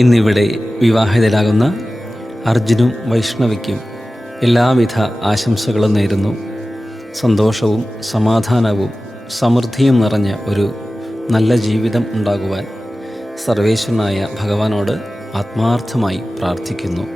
ഇന്നിവിടെ വിവാഹിതരാകുന്ന അർജുനും വൈഷ്ണവിക്കും എല്ലാവിധ ആശംസകളും നേരുന്നു. സന്തോഷവും സമാധാനവും സമൃദ്ധിയും നിറഞ്ഞ ഒരു നല്ല ജീവിതം ഉണ്ടാകുവാൻ സർവേശ്വരനായ ഭഗവാനോട് ആത്മാർത്ഥമായി പ്രാർത്ഥിക്കുന്നു.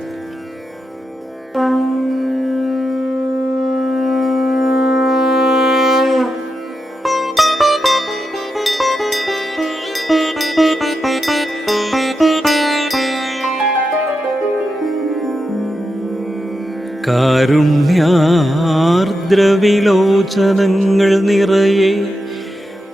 കാരുണ്യാർദ്രവിലോചനങ്ങൾ നിറയെ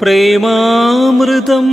പ്രേമാമൃതം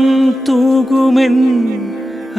തൂകുമെൻ.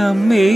അമ്മേ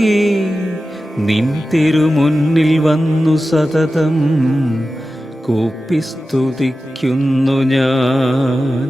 നിൻ തിരുമുന്നിൽ വന്നു സതതം കൂപ്പിസ്തുതിക്കുന്നു ഞാൻ.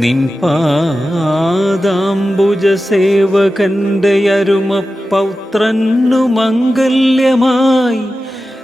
നിൻ പാദാംബുജ സേവകന്റെ അരുമ പൗത്രന്നു മംഗല്യമായി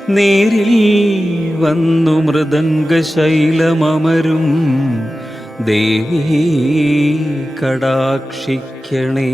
നേരിൽ വന്നു മൃദംഗശൈലമരും ദേവി കടാക്ഷിക്കണേ.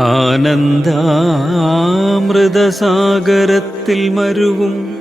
ആനന്ദാമൃതസാഗരത്തിൽ മരുവും.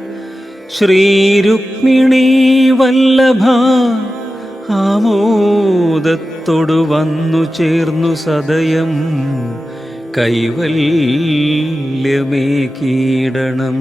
ശ്രീരുക്മിണി വല്ലഭ ആമോദത്തോടു വന്നു ചേർന്നു സദയം. കൈവല്യമേ കീടണം.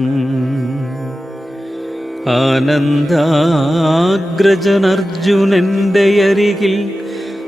ആനന്ദാഗ്രജനർജുനന്റെ അരികിൽ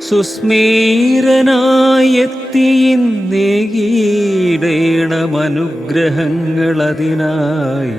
സുസ്മീരനായെത്തിയിന്നേകീടേണമനുഗ്രഹങ്ങളതിനായി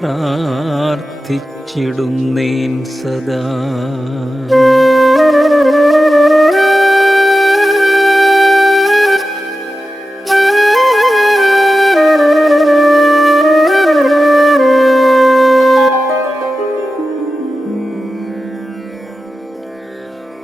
പ്രാർത്ഥിച്ചിടുന്നേൻ സദാ.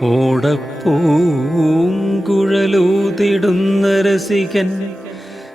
ഓടപ്പൂങ്കുഴലൂതിടുന്ന രസികൻ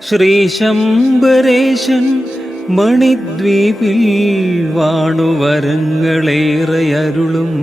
ശ്രീശംബരേശൻ മണിദ്വീപിൽ വാണുവരങ്ങളേറെയരുളും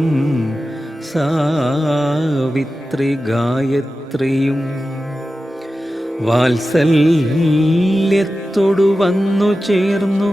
സാവിത്രി ഗായത്രിയും വാത്സല്യത്തോടു വന്നു ചേർന്നു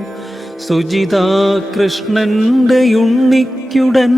സുജിതാ കൃഷ്ണന്റെ ഉണ്ണിക്കുടൻ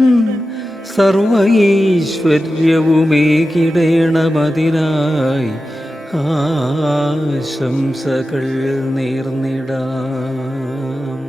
സർവൈശ്വര്യവുമേകിടേണമതിനായി ആശംസകൾ നേർന്നിടാം.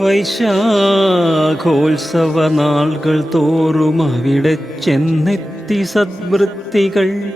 വൈശാഖോത്സവ നാളുകൾ തോറും അവിടെ ചെന്നെത്തി സദ്വൃത്തികൾ.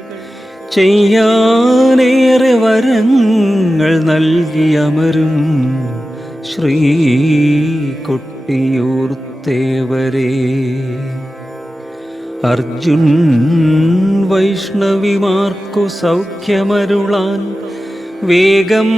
ചെയ്യാനേറെ വരങ്ങൾ നൽകിയമരും ശ്രീ കൊട്ടിയൂർത്തേവരേ അർജുൻ വൈഷ്ണവിമാർക്കു സൗഖ്യമരുളാൻ വേഗം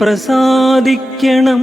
പ്രസാദിക്കണം.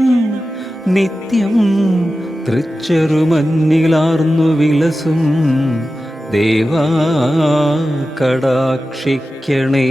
നിത്യം തൃച്ചെറുമന്നിലാർന്നു വിലസും ദേവാ കടാക്ഷിക്കണേ.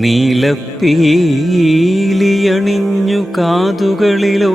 നീലപ്പീലിയണിഞ്ഞു കാതുകളിലോ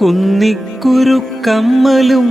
കുന്നിക്കുരു കമ്മലും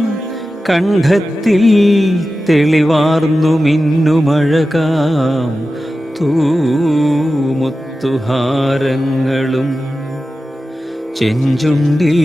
കണ്ഠത്തിൽ തെളിവാർന്നു മിന്നുമഴകാം തൂമുത്തുഹാരങ്ങളും. ചെഞ്ചുണ്ടിൽ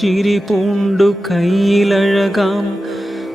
ചിരി പൂണ്ടു കയ്യിലഴകാം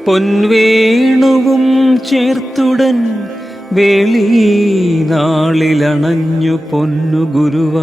പൊൻവേണുവും ചേർത്തുടൻ വേളി നാളിലണഞ്ഞു പൊന്നു ഗുരുവായൂരപ്പ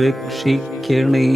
രക്ഷിക്കണേ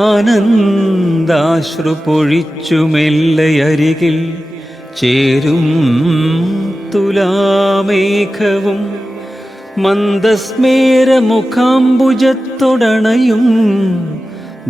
ആനന്ദാശ്രു പൊഴിച്ചു മെല്ലയരികിൽ ചേരും തുലാമേഘവും മന്ദസ്മേരമുഖാംബുജത്തൊടണയും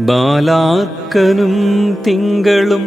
ബാലാർക്കനും തിങ്കളും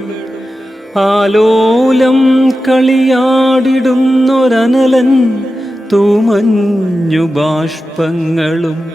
ആലോലം കളിയാടിടുന്നൊരനലൻ തൂമഞ്ഞു ബാഷ്പങ്ങളും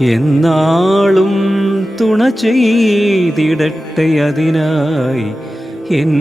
എന്നാളും തുണ ചെയ്തിടട്ടെ അതിനായി എൻ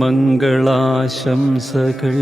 മംഗളാശംസകൾ.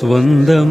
സ്വന്തം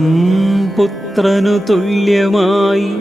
പുത്രനു തുല്യമായി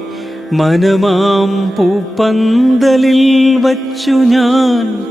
മനമാം പൂപ്പന്തലിൽ വച്ചു ഞാൻ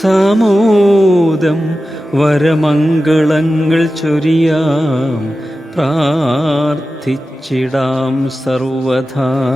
സാമോദം വരമംഗളങ്ങൾ ചൊരിയാം. പ്രാർത്ഥിച്ചിടാം സർവഥാ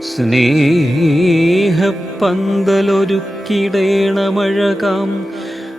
സ്നേഹപ്പന്തലൊരുക്കിടേണമഴകാം.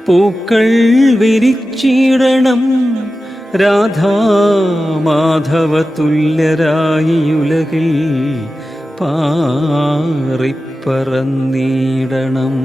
പൂക്കൾ വിരിച്ചിടണം. രാധാമാധവ തുല്യരായി ഉലകിൽ പാറിപ്പറന്നീടണം